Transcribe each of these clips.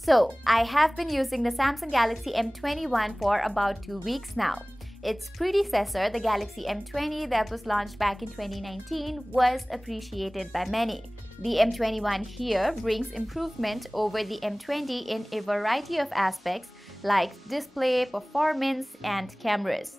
So, I have been using the Samsung Galaxy M21 for about two weeks now. Its predecessor, the Galaxy M20 that was launched back in 2019, was appreciated by many. The M21 here brings improvement over the M20 in a variety of aspects like display, performance, and cameras.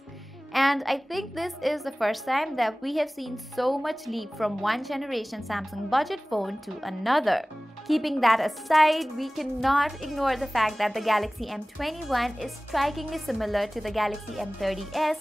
And I think this is the first time that we have seen so much leap from one generation Samsung budget phone to another. Keeping that aside, we cannot ignore the fact that the Galaxy M21 is strikingly similar to the Galaxy M30s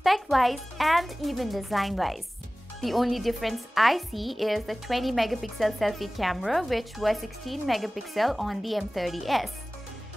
spec-wise and even design-wise. The only difference I see is the 20 megapixel selfie camera which was 16 megapixel on the M30s.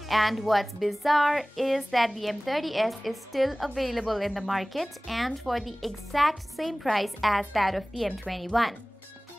And what's bizarre is that the M30s is still available in the market and for the exact same price as that of the M21.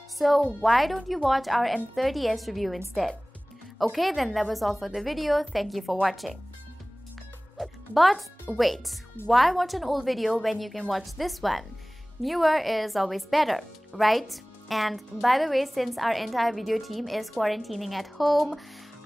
So why don't you watch our M30s review instead? Okay, then that was all for the video. Thank you for watching. But wait, why watch an old video when you can watch this one? Newer is always better, right? And by the way, since our entire video team is quarantining at home,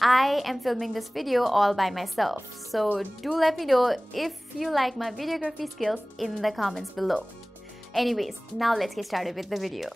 I am filming this video all by myself. So do let me know if you like my videography skills in the comments below. Anyways, now let's get started with the video.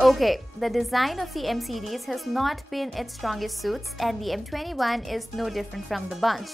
Okay, the design of the M series has not been its strongest suits and the M21 is no different from the bunch.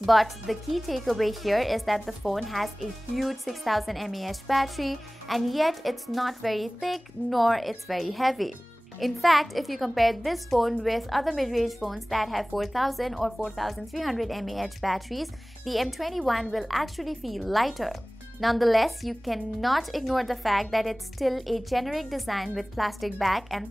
But the key takeaway here is that the phone has a huge 6000 mAh battery and yet it's not very thick nor it's very heavy. In fact, if you compare this phone with other mid-range phones that have 4000 or 4300 mAh batteries, the M21 will actually feel lighter. Nonetheless, you cannot ignore the fact that it's still a generic design with plastic back and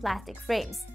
plastic frames.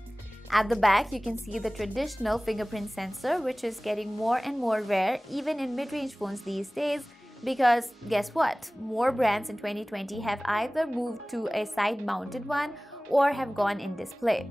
At the back, you can see the traditional fingerprint sensor, which is getting more and more rare even in mid-range phones these days because guess what? More brands in 2020 have either moved to a side-mounted one or have gone in display.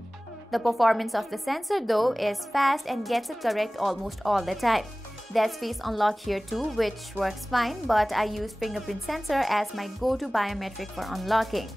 The performance of the sensor though is fast and gets it correct almost all the time. There's face unlock here too, which works fine, but I use fingerprint sensor as my go-to biometric for unlocking.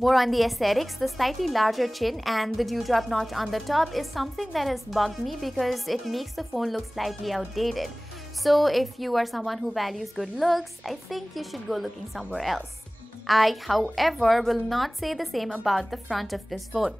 More on the aesthetics, the slightly larger chin and the dewdrop notch on the top is something that has bugged me because it makes the phone look slightly outdated. So if you are someone who values good looks, I think you should go looking somewhere else. I, however, will not say the same about the front of this phone.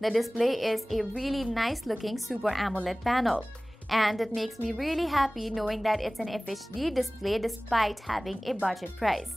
The display is a really nice looking Super AMOLED panel. And it makes me really happy knowing that it's an FHD display despite having a budget price.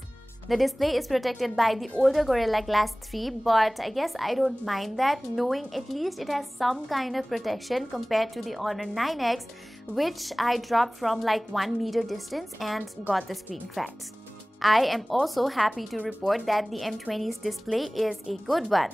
The display is protected by the older Gorilla Glass 3 but I guess I don't mind that knowing at least it has some kind of protection compared to the Honor 9X which I dropped from like 1 meter distance and got the screen cracked. I am also happy to report that the M20's display is a good one.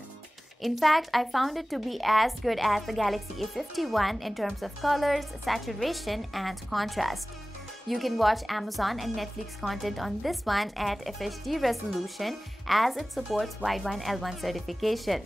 In fact, I found it to be as good as the Galaxy A51 in terms of colors, saturation and contrast. You can watch Amazon and Netflix content on this one at FHD resolution as it supports Widevine L1 certification.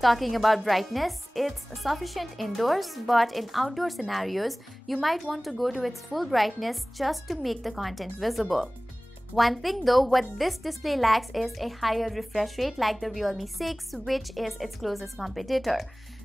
Talking about brightness, it's sufficient indoors, but in outdoor scenarios, you might want to go to its full brightness just to make the content visible. One thing though, what this display lacks is a higher refresh rate like the Realme 6, which is its closest competitor.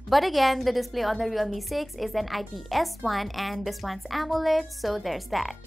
But again, the display on the Realme 6 is an IPS one and this one's AMOLED, so there's that.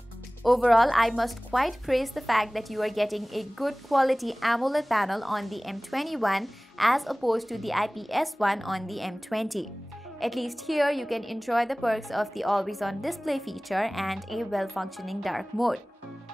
Overall, I must quite praise the fact that you are getting a good quality AMOLED panel on the M21 as opposed to the IPS one on the M20. At least here, you can enjoy the perks of the always-on display feature and a well-functioning dark mode.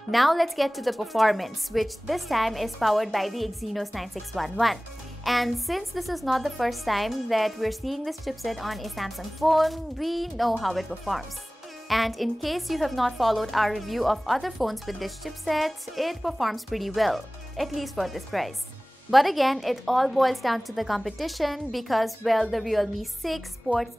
Now let's get to the performance, which this time is powered by the Exynos 9611. And since this is not the first time that we're seeing this chipset on a Samsung phone, we know how it performs. And in case you have not followed our review of other phones with this chipset, it performs pretty well, at least for this price. But again, it all boils down to the competition because, well, the Realme 6 sports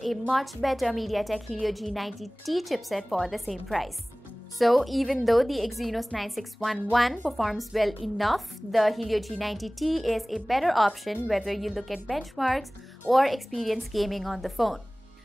a much better MediaTek Helio G90T chipset for the same price. So even though the Exynos 9611 performs well enough, the Helio G90T is a better option whether you look at benchmarks or experience gaming on the phone.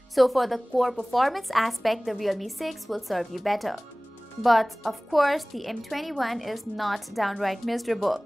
So for the core performance aspect, the Realme 6 will serve you better. But of course, the M21 is not downright miserable.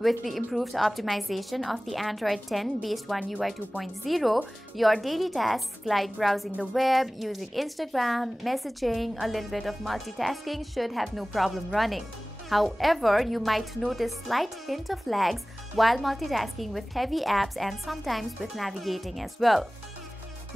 With the improved optimization of the Android 10 based One UI 2.0, your daily tasks like browsing the web, using Instagram, messaging, a little bit of multitasking should have no problem running. However, you might notice slight hint of lags while multitasking with heavy apps and sometimes with navigating as well.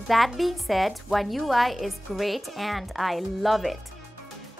That being said, One UI is great and I love it.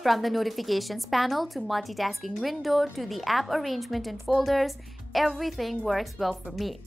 From the notifications panel to multitasking window to the app arrangement in folders, everything works well for me.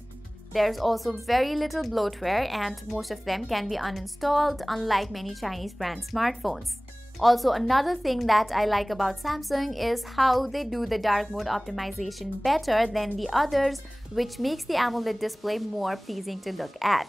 There's also very little bloatware and most of them can be uninstalled unlike many Chinese brand smartphones. Also another thing that I like about Samsung is how they do the dark mode optimization better than the others which makes the AMOLED display more pleasing to look at.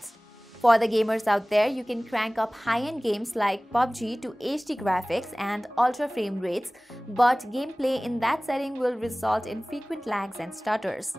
For the gamers out there, you can crank up high-end games like PUBG to HD graphics and ultra frame rates, but gameplay in that setting will result in frequent lags and stutters.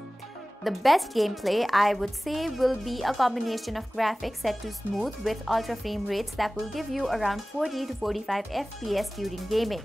The best gameplay, I would say, will be a combination of graphics set to smooth with ultra frame rates that will give you around 40 to 45 FPS during gaming.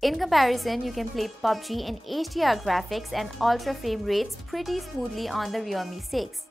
In comparison, you can play PUBG in HDR graphics and ultra frame rates pretty smoothly on the Realme 6.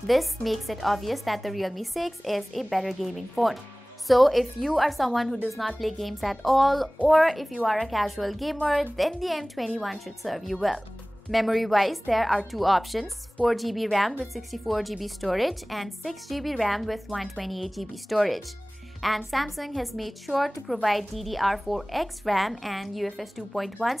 This makes it obvious that the Realme 6 is a better gaming phone. So if you are someone who does not play games at all or if you are a casual gamer, then the M21 should serve you well. Memory-wise, there are two options, 4GB RAM with 64GB storage and 6GB RAM with 128GB storage. And Samsung has made sure to provide DDR4X RAM and UFS 2.1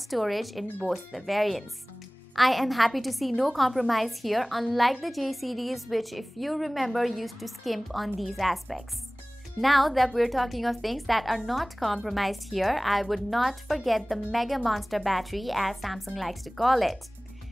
storage in both the variants. I am happy to see no compromise here unlike the J series which if you remember used to skimp on these aspects. Now that we're talking of things that are not compromised here, I would not forget the Mega Monster battery as Samsung likes to call it.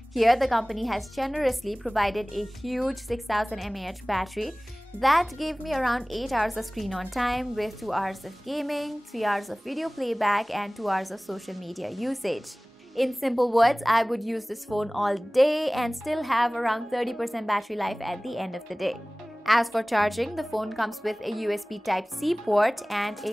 Here, the company has generously provided a huge 6000 mAh battery that gave me around 8 hours of screen on time with 2 hours of gaming, 3 hours of video playback and 2 hours of social media usage. In simple words, I would use this phone all day and still have around 30% battery life at the end of the day. As for charging, the phone comes with a USB Type-C port and a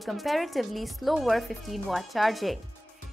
comparatively slower 15 watt charging.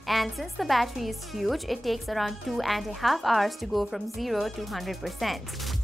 And since the battery is huge, it takes around two and a half hours to go from 0 to 100%.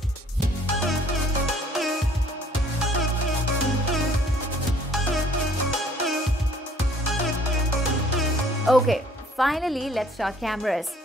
Okay, Finally, let's talk cameras.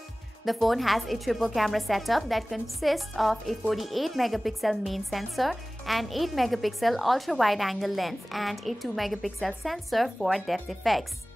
The phone has a triple camera setup that consists of a 48 megapixel main sensor, an 8 megapixel ultra wide angle lens, and a 2 megapixel sensor for depth effects.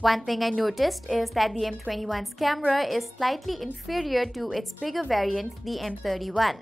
One thing I noticed is that the M21's camera is slightly inferior to its bigger variant, the M31.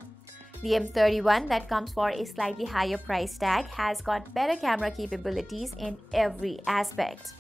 The M31 that comes for a slightly higher price tag has got better camera capabilities in every aspect.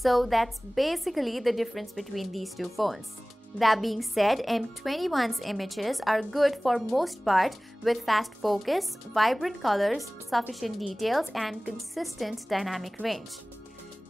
So that's basically the difference between these two phones. That being said, M21's images are good for most part with fast focus, vibrant colors, sufficient details and consistent dynamic range.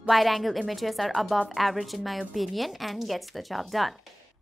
Wide-angle images are above average in my opinion and gets the job done.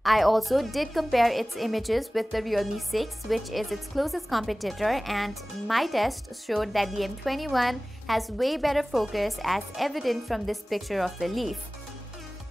I also did compare its images with the Realme 6 which is its closest competitor and my test showed that the M21 has way better focus as evident from this picture of the leaf.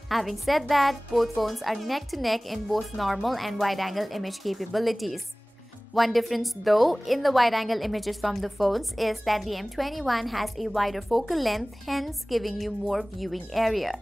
Having said that, both phones are neck to neck in both normal and wide-angle image capabilities. One difference though in the wide-angle images from the phones is that the M21 has a wider focal length hence giving you more viewing area.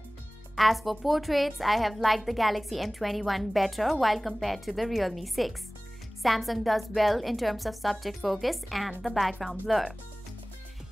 As for portraits, I have liked the Galaxy M21 better while compared to the Realme 6. Samsung does well in terms of subject focus and the background blur.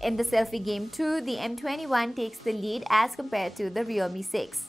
In the selfie game too, the M21 takes the lead as compared to the Realme 6.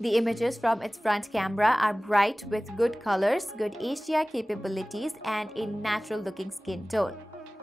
The images from its front camera are bright with good colors, good HDR capabilities and a natural looking skin tone.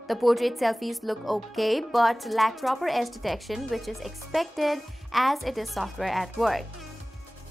The portrait selfies look okay but lack proper edge detection which is expected as it is software at work.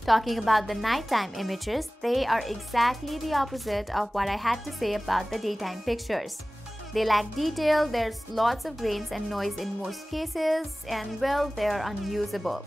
Talking about the nighttime images, they are exactly the opposite of what I had to say about the daytime pictures. They lack detail, there's lots of grains and noise in most cases, and well, they're unusable.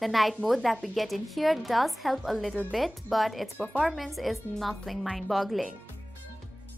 The night mode that we get in here does help a little bit, but its performance is nothing mind-boggling.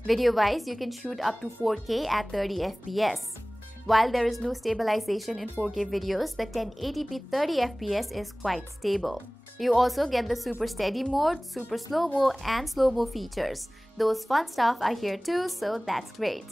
Video-wise, you can shoot up to 4K at 30 FPS. While there is no stabilization in 4K videos, the 1080p 30 FPS is quite stable. You also get the super steady mode, super slow-mo and slow-mo features. Those fun stuff are here too, so that's great.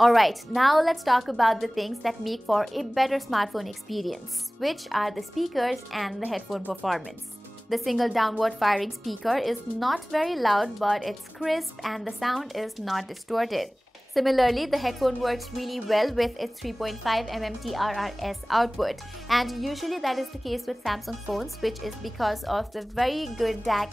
Alright, now let's talk about the things that make for a better smartphone experience, which are the speakers and the headphone performance. The single downward firing speaker is not very loud but it's crisp and the sound is not distorted. Similarly, the headphone works really well with its 3.5mm TRRS output and usually that is the case with Samsung phones which is because of the very good DAC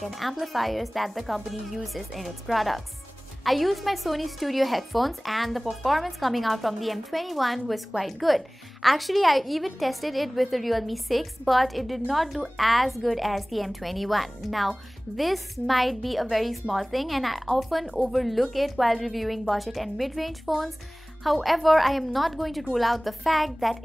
and amplifiers that the company uses in its products. I used my Sony Studio headphones and the performance coming out from the M21 was quite good. Actually, I even tested it with the Realme 6 but it did not do as good as the M21. Now, this might be a very small thing and I often overlook it while reviewing budget and mid-range phones. However, I am not going to rule out the fact that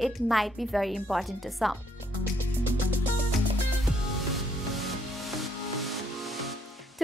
it might be very important to some.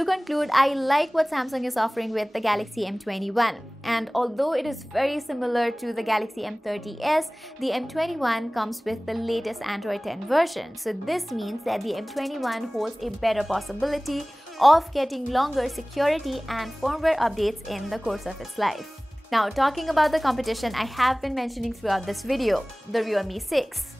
To conclude, I like what Samsung is offering with the Galaxy M21. And although it is very similar to the Galaxy M30s, the M21 comes with the latest Android 10 version. So this means that the M21 holds a better possibility of getting longer security and firmware updates in the course of its life. Now talking about the competition I have been mentioning throughout this video, the Realme 6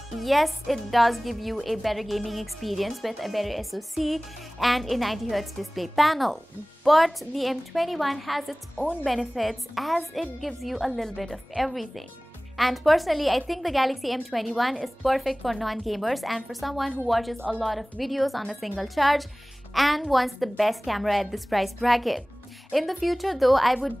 yes it does give you a better gaming experience with a better SoC and a 90Hz display panel but the M21 has its own benefits as it gives you a little bit of everything and personally, I think the Galaxy M21 is perfect for non-gamers and for someone who watches a lot of videos on a single charge and wants the best camera at this price bracket. In the future though, I would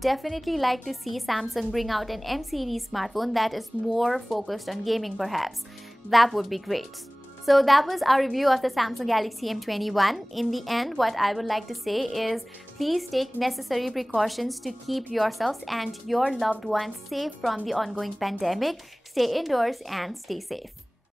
definitely like to see Samsung bring out an M series smartphone that is more focused on gaming perhaps. That would be great. So that was our review of the Samsung Galaxy M21. In the end, what I would like to say is please take necessary precautions to keep yourselves and your loved ones safe from the ongoing pandemic. Stay indoors and stay safe.